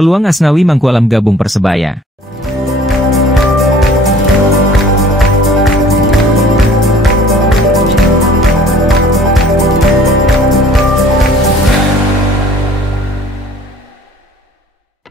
Peluang Asnawi Mangkualam gabung Persebaya.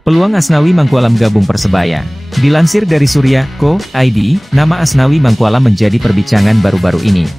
Peluang Asnawi Mangkualam gabung Persebaya. Dilansir dari Surya, Co. ID, nama Asnawi Mangkualam menjadi perbincangan baru-baru ini.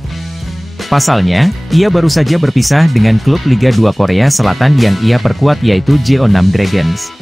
Pasalnya, ia baru saja berpisah dengan klub Liga 2 Korea Selatan yang ia perkuat yaitu Jo6 Dragons.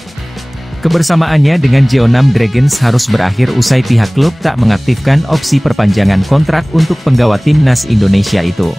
Kebersamaannya dengan Jo6 Dragons harus berakhir usai pihak klub tak mengaktifkan opsi perpanjangan kontrak untuk penggawa timnas Indonesia itu.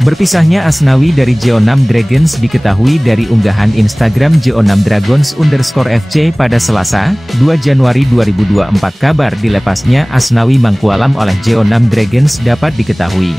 Berpisahnya Asnawi dari Jo6 Dragons diketahui dari unggahan Instagram Jo6 Dragons underscore FC pada Selasa, 2 Januari 2024 kabar dilepasnya Asnawi Mangkualam oleh Jo6 Dragons dapat diketahui.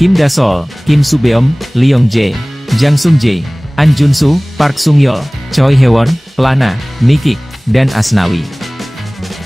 Kim Dasol, Kim Subeom, Leong Jae, Jang Sung Jae, An Junsu, Park Sung Yeol, Choi Hewon, Plana, Nikik, dan Asnawi.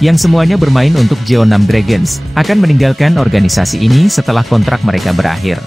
Yang semuanya bermain untuk Jeonnam Dragons, akan meninggalkan organisasi ini setelah kontrak mereka berakhir.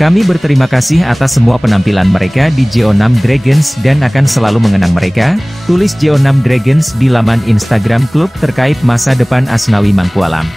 Kami berterima kasih atas semua penampilan mereka di Jeonnam Dragons dan akan selalu mengenang mereka, tulis Jeonnam Dragons di laman Instagram klub terkait masa depan Asnawi Mangkualam.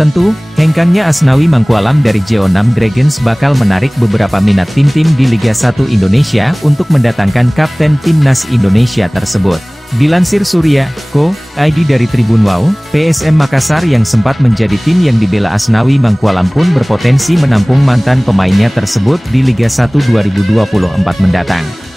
Tentu, hengkangnya Asnawi Mangkualam dari Jo6 Dragons bakal menarik beberapa minat tim-tim di Liga 1 Indonesia untuk mendatangkan kapten timnas Indonesia tersebut. Dilansir Surya, Co. ID dari Tribun Wow, PSM Makassar yang sempat menjadi tim yang dibela Asnawi Mangkualam pun berpotensi menampung mantan pemainnya tersebut di Liga 1 2024 mendatang.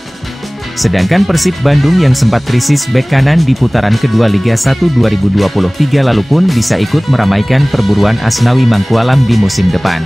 Sedangkan Persib Bandung yang sempat krisis bek kanan di putaran kedua Liga 1 2023 lalu pun bisa ikut meramaikan perburuan Asnawi Mangkualam di musim depan.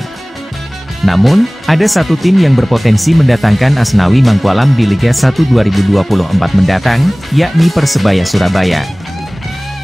Namun, ada satu tim yang berpotensi mendatangkan Asnawi Mangkualam di Liga 1 2024 mendatang, yakni Persebaya Surabaya.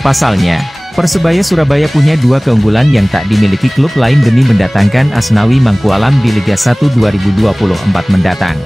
Pasalnya, Persebaya Surabaya punya dua keunggulan yang tak dimiliki klub lain demi mendatangkan Asnawi Mangkualam di Liga 1 2024 mendatang.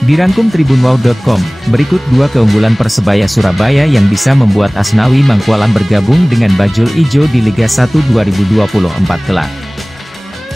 Dirangkum tribunwow.com, berikut dua keunggulan Persebaya Surabaya yang bisa membuat Asnawi Mangkualam bergabung dengan Bajul Ijo di Liga 1 2024 kelak.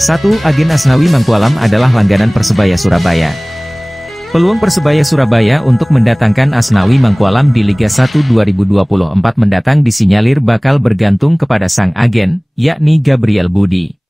1. Agen Asnawi Mangkualam adalah langganan Persebaya Surabaya. Peluang Persebaya Surabaya untuk mendatangkan Asnawi Mangkualam di Liga 1 2024 mendatang disinyalir bakal bergantung kepada sang agen, yakni Gabriel Budi.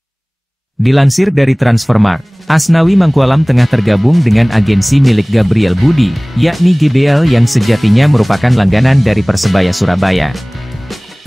Dilansir dari Transfermarkt, Asnawi Mangkualam tengah tergabung dengan agensi milik Gabriel Budi, yakni GBL yang sejatinya merupakan langganan dari Persebaya Surabaya.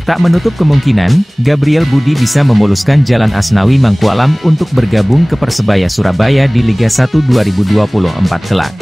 Tak menutup kemungkinan, Gabriel Budi bisa memuluskan jalan Asnawi Mangkualam untuk bergabung ke Persebaya Surabaya di Liga 1 2024 kelak.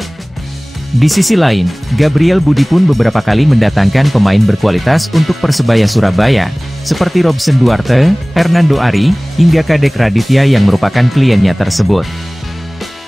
Di sisi lain, Gabriel Budi pun beberapa kali mendatangkan pemain berkualitas untuk Persebaya Surabaya, seperti Robson Duarte, Hernando Ari, hingga Kadek Raditya yang merupakan kliennya tersebut.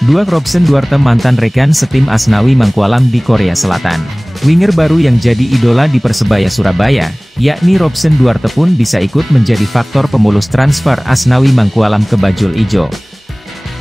Dua Robson Duarte mantan rekan setim Asnawi Mangkualam di Korea Selatan. Winger baru yang jadi idola di Persebaya Surabaya, yakni Robson Duarte pun bisa ikut menjadi faktor pemulus transfer Asnawi Mangkualam ke Bajul Ijo.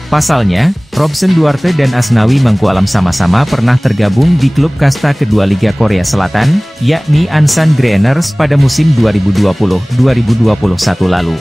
Pasalnya, Robson Duarte dan Asnawi Mangkualam sama-sama pernah tergabung di klub kasta kedua Liga Korea Selatan, yakni Ansan Greeners pada musim 2020-2021 lalu.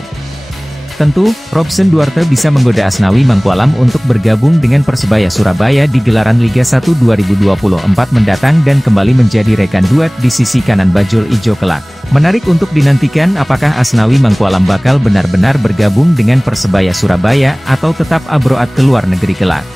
Tentu, Robson Duarte bisa menggoda Asnawi Mangkualam untuk bergabung dengan Persebaya Surabaya di gelaran Liga 1 2024 mendatang dan kembali menjadi rekan duet di sisi kanan Bajul Ijo kelak. Menarik untuk dinantikan apakah Asnawi Mangkualam bakal benar-benar bergabung dengan Persebaya Surabaya atau tetap abroad ke luar negeri kelak.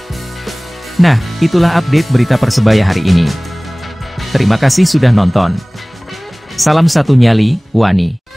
Nah, itulah update berita Persebaya hari ini. Terima kasih sudah nonton. Salam satu nyali, Wani.